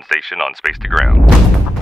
Station on Space to Ground.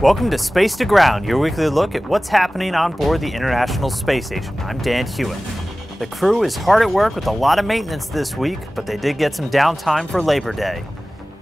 Welcome to Space to Ground, your weekly look at what's happening on board the International Space Station. I'm Dan Huot. The crew is hard at work with a lot of maintenance this week, but they did get some downtime for Labor Day.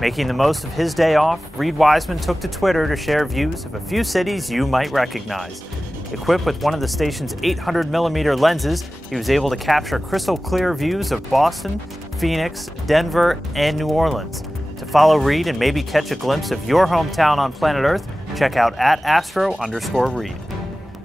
Making the most of his day off, Reid Wiseman took to Twitter to share views of a few cities you might recognize. Equipped with one of the station's 800mm lenses, he was able to capture crystal clear views of Boston, Phoenix, Denver, and New Orleans. Follow Reid and maybe catch a glimpse of your hometown on planet Earth, check out at astro underscore Reid.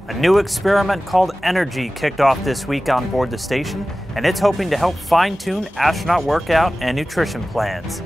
A new experiment called Energy kicked off this week on board the station, and it's hoping to help fine tune astronaut workout and nutrition plans.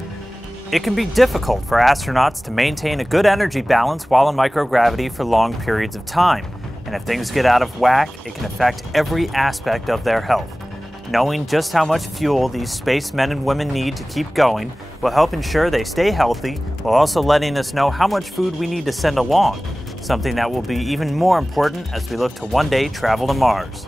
It can be difficult for astronauts to maintain a good energy balance while in microgravity for long periods of time, and if things get out of whack, it can affect every aspect of their health. Knowing just how much fuel these space men and women need to keep going will help ensure they stay healthy while also letting us know how much food we need to send along something that will be even more important as we look to one day travel to Mars.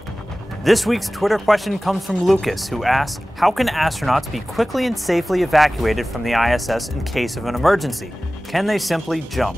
This week's Twitter question comes from Lucas, who asks How can astronauts be quickly and safely evacuated from the ISS in case of an emergency? Can they simply jump?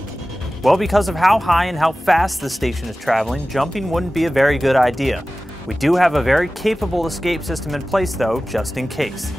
Well, because of how high and how fast the station is traveling, jumping wouldn't be a very good idea. We do have a very capable escape system in place, though, just in case.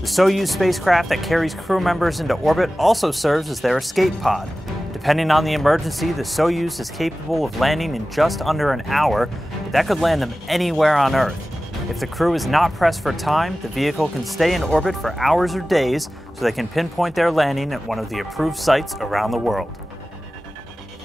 The Soyuz spacecraft that carries crew members into orbit also serves as their escape pod. Depending on the emergency, the Soyuz is capable of landing in just under an hour, but that could land them anywhere on Earth. If the crew is not pressed for time, the vehicle can stay in orbit for hours or days so they can pinpoint their landing at one of the approved sites around the world.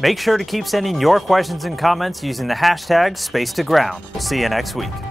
Make sure to keep sending your questions and comments using the hashtag SpaceToGround. We'll see you next week.